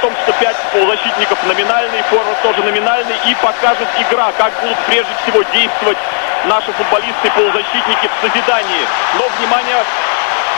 том, что пять полузащитников номинальный, форвард тоже номинальный. И покажет игра, как будут прежде всего действовать наши футболисты и полузащитники в созидании. Но, внимание,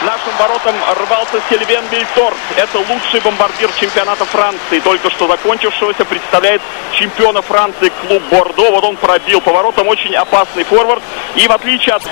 Нашим воротам рвался Сильвен Бельтор. Это лучший бомбардир чемпионата Франции, только что закончившегося, представляет чемпиона Франции клуб Бордо. Вот он пробил поворотом, очень опасный форвард. И в отличие от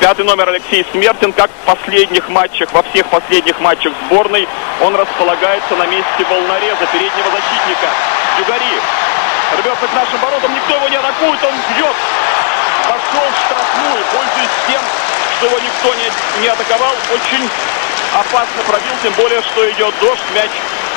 пятый номер Алексей Смертин, как в последних матчах, во всех последних матчах сборной, он располагается на месте волнореза переднего защитника. Дюгари рвется к нашим воротам, никто его не атакует, он бьет. Пошел в штрафную, пользуясь тем, что его никто не, не атаковал. Очень опасно пробил, тем более, что идет дождь. Мяч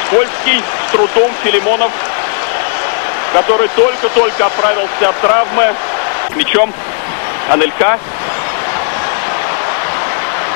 скользкий, с трудом Филимонов, который только-только оправился от травмы. Мячом Анелька.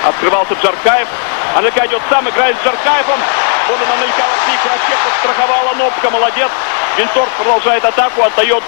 Открывался Джаркаев. Анелька идет сам, играет с Джаркаевым. Вот он Анелька в хорошо подстраховала Нопка, молодец. Винтор продолжает атаку, отдает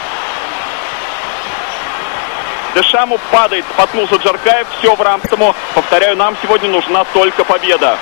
Дешаму падает, споткнулся Джаркаев, все в рамках. Повторяю, нам сегодня нужна только победа.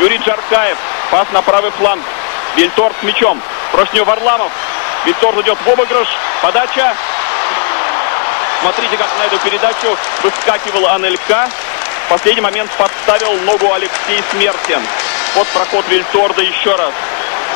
Юрий Джаркаев, пас на правый фланг. Вильтор с мячом. Против него Варламов. Вильтор идет в обыгрыш. Подача. Смотрите, как на эту передачу выскакивал Анелька. В последний момент подставил ногу Алексей Смертин. Вот проход Вильторда еще раз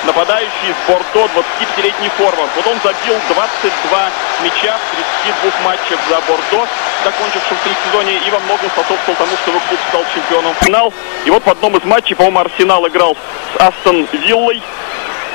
нападающий из Бордо, 25-летний форвард. Вот он забил 22 мяча в 32 матчах за Бордо, закончившемся сезоне, и во многом способствовал тому, что его клуб стал чемпионом финал. И вот в одном из матчей, по-моему, Арсенал играл с Астон Виллой.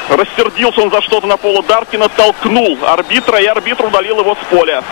Рассердился он за что-то на полу Даркина, толкнул арбитра, и арбитр удалил его с поля.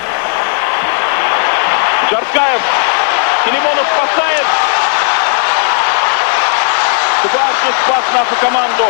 Джаркаев. Филимонов спасает. Дважды спас нашу команду.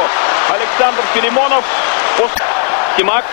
Александр Филимонов. Тимак.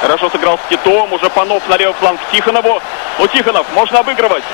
Хорошо сыграл с Титовым. Уже Панов на левый фланг Тихонову. У Тихонов можно обыгрывать.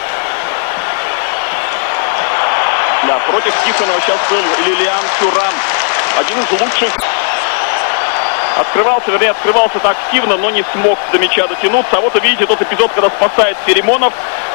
Да, против Тихонова сейчас был Лилиан Тюрам. Один из лучших. Открывался, вернее, открывался так активно, но не смог до мяча дотянуться. А вот видите тот эпизод, когда спасает Феремонов.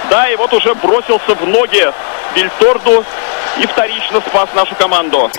Да, и вот уже бросился в ноги Бильторду и вторично спас нашу команду.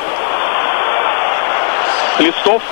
Хлестов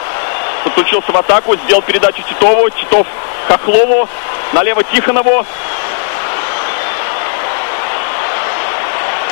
подключился в атаку, сделал передачу Титову. Титов Хохлову, налево Тихонову.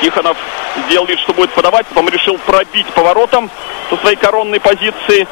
Тихонов сделал вид, что будет подавать, потом решил пробить поворотом со своей коронной позиции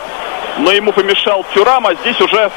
но ему помешал Тюрам, а здесь уже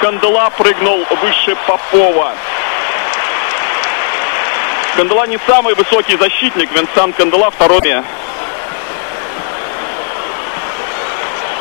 Кандела прыгнул выше Попова. Кандела не самый высокий защитник, Винсан Кандела второй.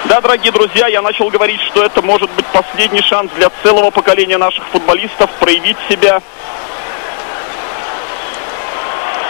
Да, дорогие друзья, я начал говорить, что это может быть последний шанс для целого поколения наших футболистов проявить себя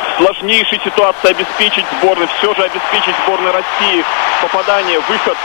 в сложнейшей ситуации, обеспечить сборной, все же обеспечить сборной России попадание, выход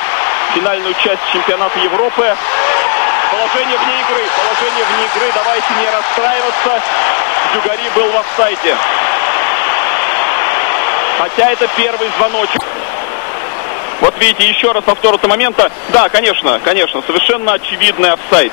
финальную часть чемпионата Европы. Положение вне игры, положение вне игры, давайте не расстраиваться. Дюгари был в офсайде. Хотя это первый звоночек. Вот видите, еще раз повтор этого момента. Да, конечно, конечно, совершенно очевидный офсайд.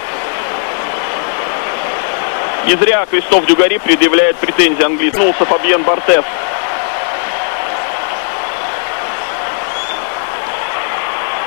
Не зря Кристоф Дюгари предъявляет претензии английскому. Фабьен Бартес.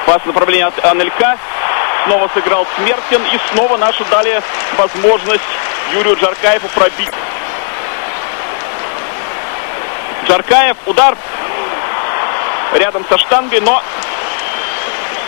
Пас направление от Анелька. Снова сыграл Смертин. И снова наши дали возможность Юрию Джаркаеву пробить. Джаркаев. Удар рядом со штангой, но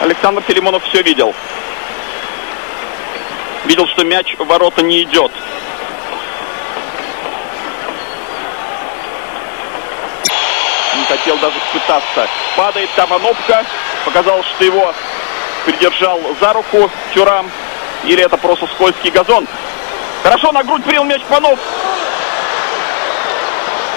Александр Филимонов все видел. Видел, что мяч в ворота не идет. Не хотел даже пытаться. Падает там Анопка. Показалось, что его придержал за руку Тюрам. Или это просто скользкий газон. Хорошо на грудь принял мяч Панов.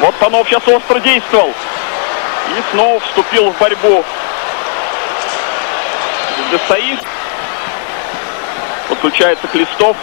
Вот Панов сейчас остро действовал. И снова вступил в борьбу. Десаи. Подключается Хлестов.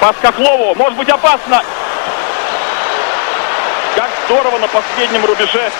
Пас Кохлову. Может быть опасно. Как здорово на последнем рубеже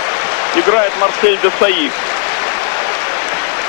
играет Марсель Десаи.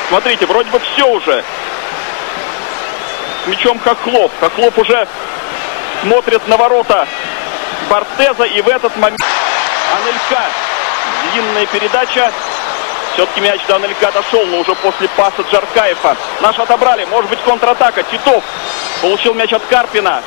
Смотрите, вроде бы все уже. С мячом Хохлов. Хохлов уже смотрит на ворота Бартеза и в этот момент... Анелька. Длинная передача. Все-таки мяч до Анелька дошел, но уже после паса Джаркаева. Наш отобрали. Может быть контратака. Титов получил мяч от Карпина.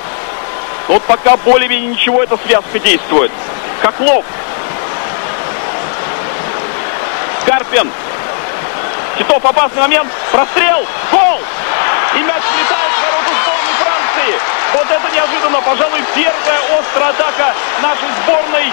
Вот пока более-менее ничего эта связка действует. Хохлов. Карпин. Титов опасный момент. Прострел. Гол. И мяч летает в ворота сборной Франции. Вот это неожиданно. Пожалуй, первая острая атака нашей сборной.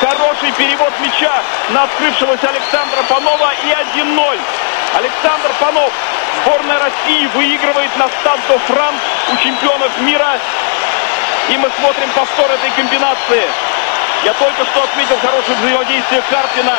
Хороший перевод мяча на открывшегося Александра Панова и 1-0. Александр Панов. Сборная России выигрывает на Стадо Франц у чемпионов мира. И мы смотрим повтор этой комбинации. Я только что отметил хорошее взаимодействие Карпина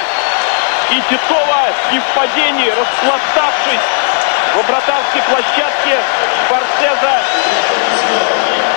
и Титова. И в падении, распластавшись в вратарской площадке, Барсеза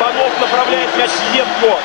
Панов направляет мяч в сетку.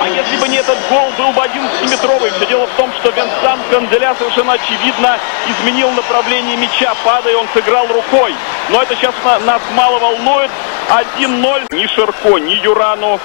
А если бы не этот гол, был бы 11-метровый. Все дело в том, что Венсан Канделя совершенно очевидно изменил направление мяча. Падая, он сыграл рукой. Но это сейчас нас мало волнует. 1-0. Ни Ширко, ни Юрану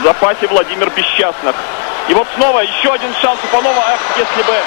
в запасе Владимир Бесчастных. И вот снова еще один шанс у Панова. Ах, если бы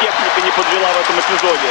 техника не подвела в этом эпизоде.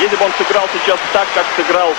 Если бы он сыграл сейчас так, как сыграл,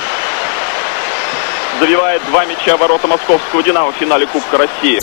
забивает два мяча ворота московского «Динамо» в финале Кубка России.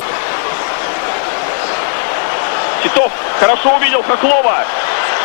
Титов хорошо увидел Хохлова.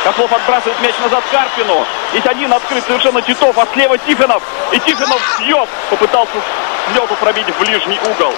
Хохлов отбрасывает мяч назад Карпину. Здесь один открыт совершенно Титов, а слева Тихонов. И Тихонов бьет. Попытался с лету пробить в ближний угол.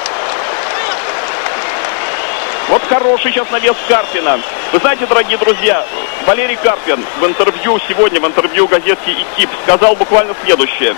Вот хороший сейчас навес Карпина. Вы знаете, дорогие друзья, Валерий Карпин в интервью сегодня, в интервью газетки «Экип» сказал буквально следующее.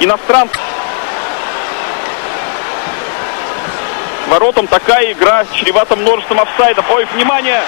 Иностранцы воротам такая игра чревата множеством офсайдов. Ой, внимание!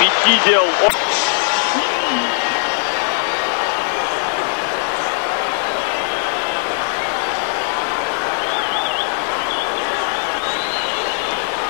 Пяти дел.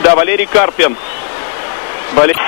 Да, Валерий Карпин. Валерий.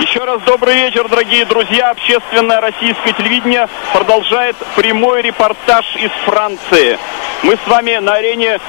Еще раз добрый вечер, дорогие друзья. Общественное российское телевидение продолжает прямой репортаж из Франции. Мы с вами на арене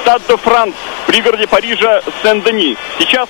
Стад де Франс, в пригороде Парижа Сен-Дени. Сейчас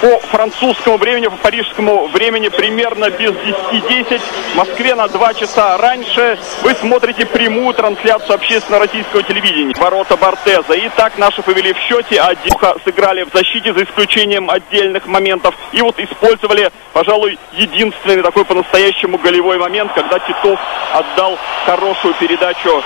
по французскому времени, по парижскому времени примерно без 10-10. В Москве на 2 часа раньше вы смотрите прямую трансляцию общественно-российского телевидения. Ворота Бортеза. И так наши повели в счете. Один сыграли в защите за исключением отдельных моментов. И вот использовали, пожалуй, единственный такой по-настоящему голевой момент, когда Титов отдал хорошую передачу.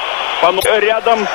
Рядом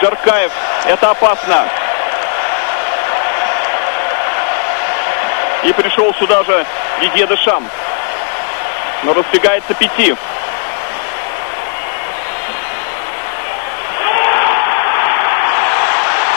Джаркаев. Это опасно. И пришел сюда же Дидье Дешам. Но разбегается пяти.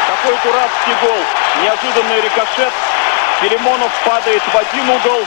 Такой дурацкий гол. Неожиданный рикошет. Филимонов падает в один угол,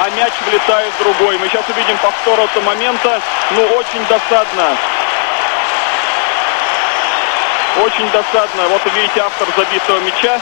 а мяч влетает в другой. Мы сейчас увидим повтор этого момента. Ну, очень досадно. Очень досадно. Вот видите автор забитого мяча.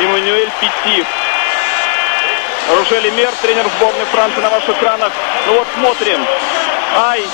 Эммануэль Пяти. Руже Лемер, тренер сборной Франции на ваших экранах. Ну вот смотрим. Ай,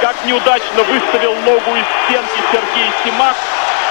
как неудачно выставил ногу из стенки Сергей Симак.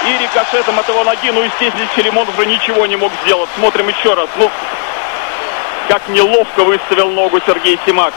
И рикошетом от его ноги, ну, естественно, Филимон уже ничего не мог сделать. Смотрим еще раз. Ну, как неловко выставил ногу Сергей Симак.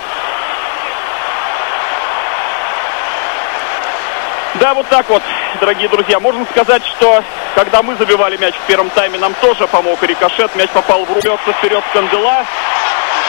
Да, вот так вот, дорогие друзья. Можно сказать, что когда мы забивали мяч в первом тайме, нам тоже помог рикошет. Мяч попал в руку вперед Кандела.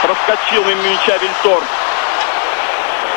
Проскочил мимо мяча Вильтор.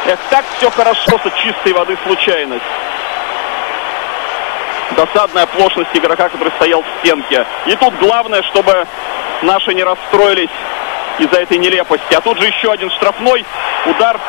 Эх, так все хорошо, с чистой воды случайность. Досадная оплошность игрока, который стоял в стенке. И тут главное, чтобы наши не расстроились из-за этой нелепости. А тут же еще один штрафной. Удар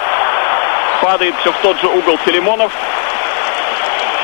падает все в тот же угол Филимонов.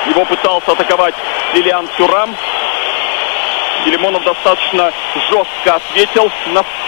Его пытался атаковать Лилиан Тюрам. Елимонов достаточно жестко ответил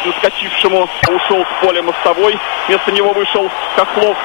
наскочившему. Ушел с поля мостовой. Вместо него вышел Хохлов.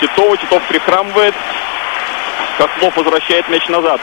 Титова. Титов прихрамывает. Хохлов возвращает мяч назад.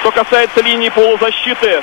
Что касается линии полузащиты,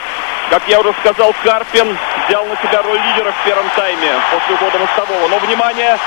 как я уже сказал, Карпин взял на себя роль лидера в первом тайме после ухода мостового. Но, внимание,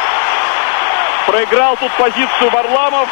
проиграл тут позицию Варламов.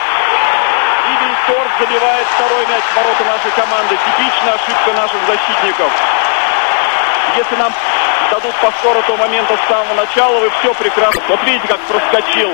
Вильторг забивает второй мяч в ворота нашей команды. Типичная ошибка наших защитников. Если нам дадут повтор этого момента с самого начала, вы все прекрасно. Вот видите, как проскочил.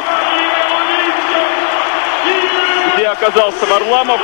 Где оказался Варламов.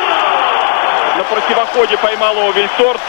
На противоходе поймал его Вильторг.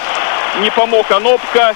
Не помог Анопка.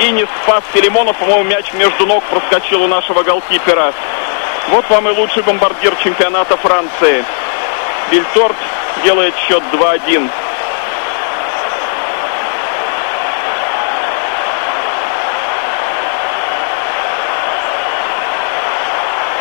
И не спас Филимонов. По-моему, мяч между ног проскочил у нашего голкипера. Вот вам и лучший бомбардир чемпионата Франции. Вильторт делает счет 2-1.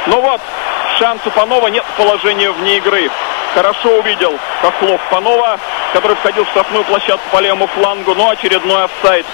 Ну вот, шанс у Панова нет положения вне игры. Хорошо увидел Хохлов Панова, который входил в штрафную площадку по левому флангу, но очередной офсайд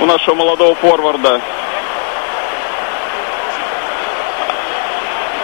у нашего молодого форварда.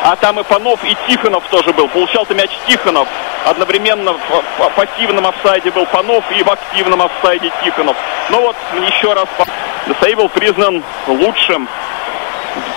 А там и Панов, и Тихонов тоже был. Получал-то мяч Тихонов. Одновременно в пассивном офсайде был Панов и в активном офсайде Тихонов. Но вот еще раз, Десаи был признан лучшим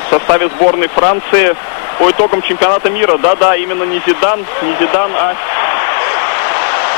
в составе сборной Франции по итогам чемпионата мира. Да-да, именно не Зидан, не Зидан, а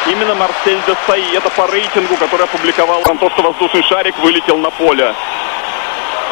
именно Марсель Десаи. Это по рейтингу, который опубликовал то, что воздушный шарик вылетел на поле.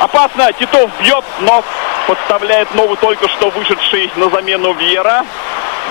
Опасно, Титов бьет, но подставляет новый только что вышедший на замену Вера.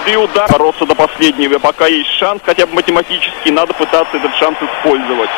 И удар бороться до последнего. Пока есть шанс, хотя бы математически, надо пытаться этот шанс использовать.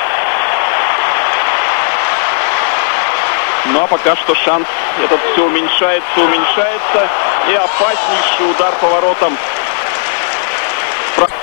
Ну а пока что шанс этот все уменьшается, уменьшается. И опаснейший удар поворотом.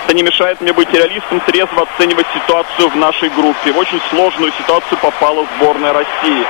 Это не мешает мне быть реалистом, трезво оценивать ситуацию в нашей группе. В очень сложную ситуацию попала сборная России.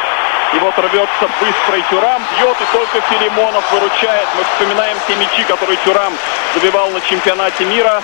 И вот рвется быстро и Тюрам бьет, и только Филимонов выручает. Мы вспоминаем те мячи, которые Тюрам забивал на чемпионате мира.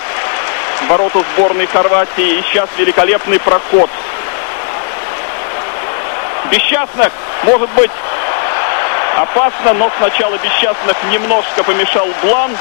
Ворота сборной Хорватии. И сейчас великолепный проход. Бесчастных, может быть, опасно, но сначала бесчастных немножко помешал Блан.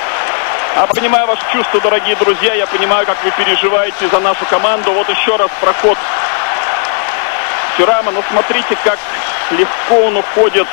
А понимаю ваши чувства, дорогие друзья, я понимаю, как вы переживаете за нашу команду. Вот еще раз проход Тюрама. Но смотрите, как легко он уходит.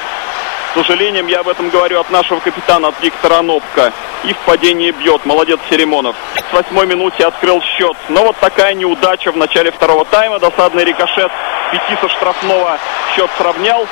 С сожалением, я об этом говорю от нашего капитана, от Виктора Нопка. И в падении бьет. Молодец Серемонов. С восьмой минуте открыл счет. Но вот такая неудача в начале второго тайма. Досадный рикошет пяти со штрафного счет сравнял.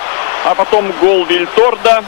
А потом гол Вильторда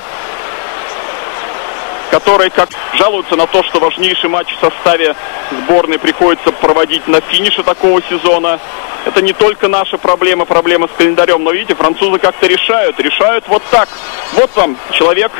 который как жалуются на то, что важнейший матч в составе сборной приходится проводить на финише такого сезона. Это не только наша проблема, проблема с календарем, но видите, французы как-то решают, решают вот так. Вот вам человек,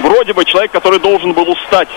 вроде бы человек, который должен был устать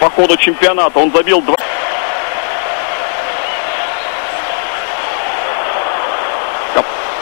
по ходу чемпионата. Он забил два...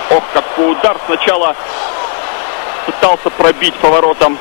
Ох, какой удар сначала пытался пробить поворотом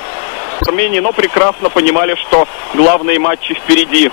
Армении, но прекрасно понимали, что главные матчи впереди.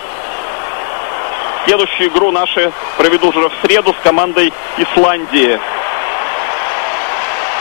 Следующую игру наши проведут уже в среду с командой Исландии.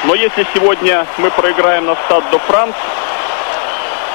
Но если сегодня мы проиграем на стад до Франц,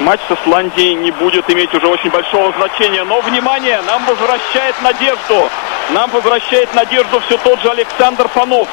матч с Исландией не будет иметь уже очень большого значения. Но, внимание, нам возвращает надежду. Нам возвращает надежду все тот же Александр Панов.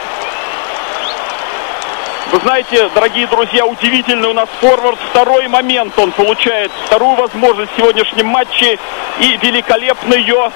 Вы знаете, дорогие друзья, удивительный у нас форвард. Второй момент он получает, вторую возможность в сегодняшнем матче и великолепно ее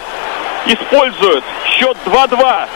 использует. Счет 2-2.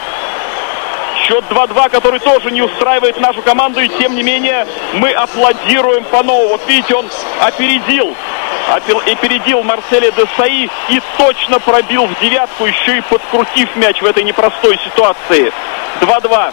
Счет 2-2, который тоже не устраивает нашу команду, и тем не менее мы аплодируем Панову. Вот видите, он опередил опередил Марселя Десаи и точно пробил в девятку, еще и подкрутив мяч в этой непростой ситуации. 2-2.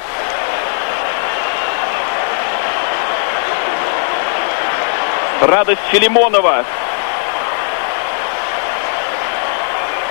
Радость Филимонова.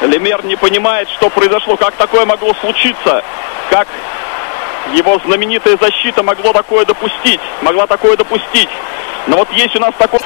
Лемер не понимает, что произошло, как такое могло случиться, как его знаменитая защита могло такое допустить, могла такое допустить. Но вот есть у нас такой...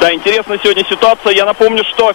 Да, интересная сегодня ситуация. Я напомню, что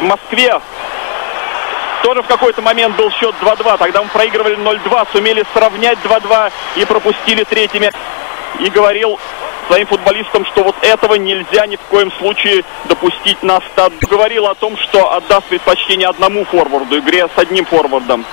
в Москве тоже в какой-то момент был счет 2-2. Тогда мы проигрывали 0-2, сумели сравнять 2-2 и пропустили третьими. И говорил своим футболистам, что вот этого нельзя ни в коем случае допустить на стад. Говорил о том, что отдаст предпочтение одному форварду, игре с одним форвардом.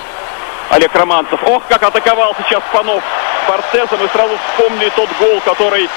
Олег Романцев. Ох, как атаковал сейчас Панов Барцезом. И сразу вспомнили тот гол, который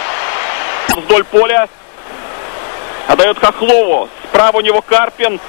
вдоль поля отдает Хохлову. Справа у него Карпин.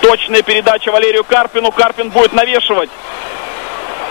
Точная передача Валерию Карпину. Карпин будет навешивать.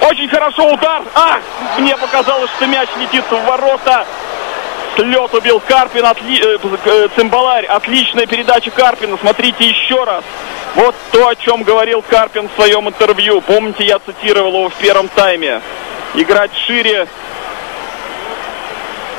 Очень хорошо удар. А, мне показалось, что мяч летит в ворота. Слет убил Карпин, отли... э, э Цимбаларь. Отличная передача Карпина. Смотрите еще раз. Вот то, о чем говорил Карпин в своем интервью. Помните, я цитировал его в первом тайме. Играть шире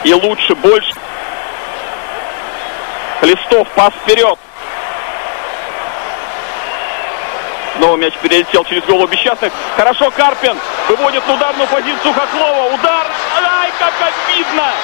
и лучше, больше. Листов, пас вперед. Снова мяч перелетел через голову Бесчастных. Хорошо Карпин выводит на ударную позицию Хохлова. Удар. Ай, как обидно.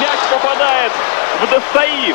Мяч попадает в Досаи.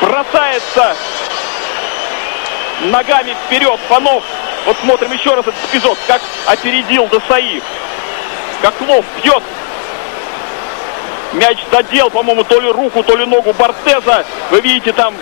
Бросается ногами вперед Панов. Вот смотрим еще раз этот эпизод, как опередил Досаи. Хохлов бьет. Мяч задел, по-моему, то ли руку, то ли ногу Бортеза. Вы видите, там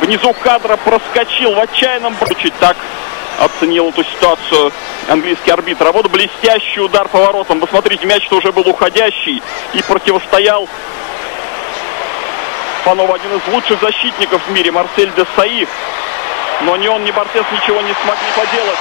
внизу кадра проскочил в отчаянном бручить. Так оценил эту ситуацию английский арбитр. А вот блестящий удар по воротам. Посмотрите, мяч-то уже был уходящий и противостоял Панов один из лучших защитников в мире, Марсель де Саи. Но ни он, ни Бортес ничего не смогли поделать.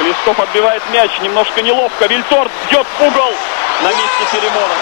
Листов отбивает мяч, немножко неловко. Вильторт бьет в угол на месте Филимона.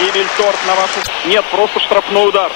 И Вильторт на вашу... Нет, просто штрафной удар.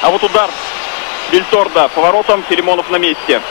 А вот удар Вильторда поворотом Филимонов на месте.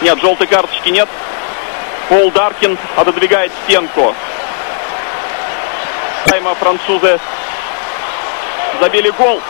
Нет, желтой карточки нет. Пол Даркин отодвигает стенку. Тайма французы забили гол.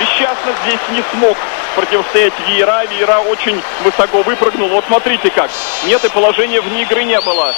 Бесчастно здесь не смог противостоять Виера. Виера очень высоко выпрыгнул. Вот смотрите как. Нет и положения вне игры не было.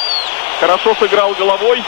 Хорошо сыграл головой.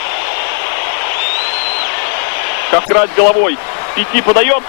Играть головой. Пяти подает.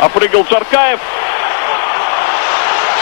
Опрыгал Джаркаев.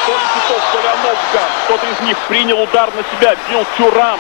То ли Титов, то ли Ановка. Кто-то из них принял удар на себя. Бил Тюрам.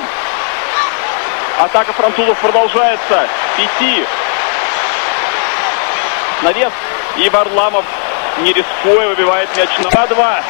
Атака французов продолжается. Пяти. Навес. И Варламов, не рискуя, выбивает мяч на 2-2.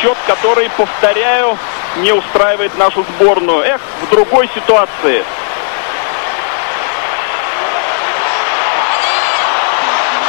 Счет, который, повторяю, не устраивает нашу сборную. Эх, в другой ситуации.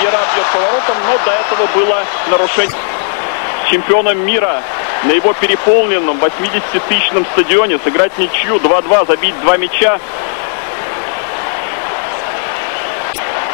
Гера бьет поворотом, но до этого было нарушение чемпионом мира на его переполненном 80-тысячном стадионе сыграть ничью 2-2, забить два мяча.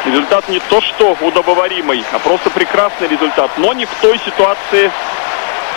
Результат не то что удобоваримый, а просто прекрасный результат, но не в той ситуации,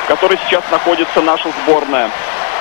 в которой сейчас находится наша сборная.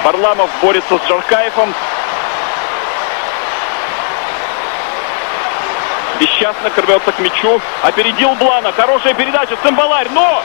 Барламов борется с Жаркаевым. Бесчастно рвется к мячу. Опередил Блана. Хорошая передача. Цимбаларь. Но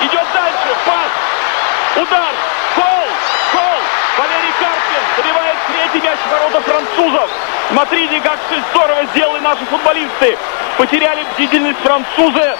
идет дальше. Пас. Удар. Гол. Гол. Валерий Карпин забивает третий мяч ворота французов. Смотрите, как все здорово сделали наши футболисты. Потеряли бдительность французы.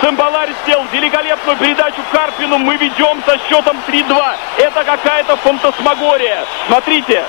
Цимбаларь сделал великолепную передачу Карпину. Мы ведем со счетом 3-2. Это какая-то фантасмагория. Смотрите.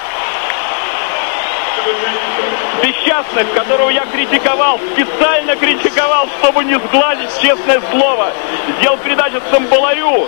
Бесчастных, которого я критиковал, специально критиковал, чтобы не сгладить честное слово. Сделал передачу Цимбаларю.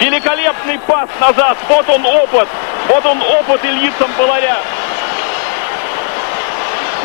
Великолепный пас назад. Вот он опыт. Вот он опыт Ильи Цимбаларя.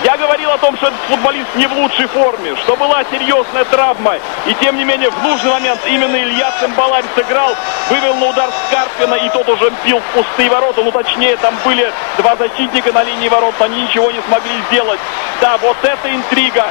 Я говорил о том, что этот футболист не в лучшей форме, что была серьезная травма. И тем не менее в нужный момент именно Илья Цимбаларь сыграл, вывел на удар Скарпина, и тот уже бил в пустые ворота. Ну точнее, там были два защитника на линии ворот, они ничего не смогли сделать. Да, вот это интрига.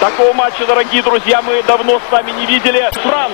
Такого матча, дорогие друзья, мы давно с вами не видели. Франц,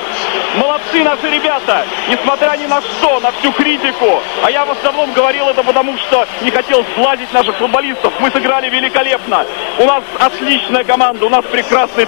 молодцы наши ребята, несмотря ни на что, на всю критику. А я в основном говорил это потому, что не хотел сглазить наших футболистов. Мы сыграли великолепно. У нас отличная команда, у нас прекрасный